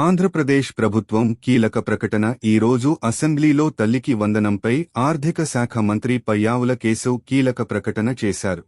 ఆంధ్రప్రదేశ్ ప్రభుత్వం కీలక ప్రకటన ఈ రోజు అసెంబ్లీలో తల్లికి వందనంపై ఆర్థిక శాఖ మంత్రి పయ్యావుల కేశవ్ కీలక ప్రకటన చేశారు.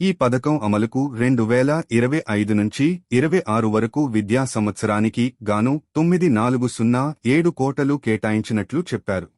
ఈ పథకం అమలుకు రెండు వేల ఇరవై ఐదు నుంచి ఇరవై ఆరు వరకు విద్యా సంవత్సరానికి గాను తొమ్మిది నాలుగు సున్నా ఏడు కోటలు కేటాయించినట్లు చెప్పారు.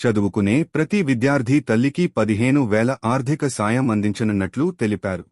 చదువుకునే ప్రతి విద్యార్థి తల్లికి పదిహేను వేల ఆర్థిక సాయం అందించనున్నట్లు తెలిపారు.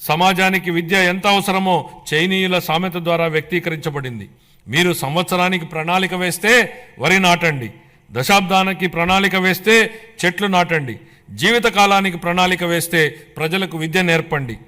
సమాజానికి విద్య ఎంత అవసరమో చైనీయుల సామెత ద్వారా వ్యక్తీకరించబడింది. మీరు సంవత్సరానికి ప్రణాళిక వేస్తే వరి నాటండి. దశాబ్దానికి ప్రణాళిక వేస్తే చెట్లు నాటండి. జీవితకాలానికి ప్రణాళిక వేస్తే ప్రజలకు విద్య నేర్పండి.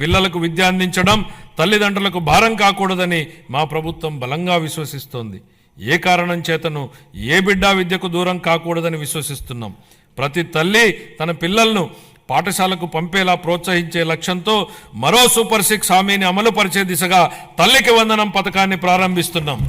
పిల్లలకు విద్య అందించడం తల్లిదండ్రులకు భారం కాకూడదని మా ప్రభుత్వం బలంగా విశ్వసిస్తోంది. ఏ కారణం చేతను ఏ బిడ్డ విద్యకు దూరం కాకూడదని విశ్వసిస్తున్నాం. ప్రతి తల్లి తన పిల్లలను పాఠశాలకు పంపేలా ప్రోత్సహించే లక్ష్యంతో మరో సూపర్ సిక్స్ హామీని అమలు పరిచే దిశగా తల్లికి వందనం పథకాన్ని ప్రారంభిస్తున్నాం.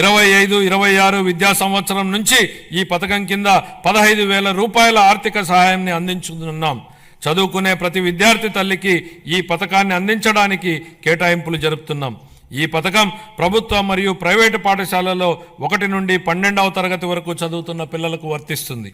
ఇరవై ఐదు ఇరవై ఆరు విద్యా సంవత్సరం నుంచి ఈ పథకం కింద పదహైదు వేల రూపాయల ఆర్థిక సహాయాన్ని అందించుతున్నాం చదువుకునే ప్రతి విద్యార్థి తల్లికి ఈ పథకాన్ని అందించడానికి కేటాయింపులు జరుపుతున్నాం. ఈ పథకం ప్రభుత్వ మరియు ప్రైవేటు పాఠశాలలో ఒకటి నుండి పన్నెండవ తరగతి వరకు చదువుతున్న పిల్లలకు వర్తిస్తుంది.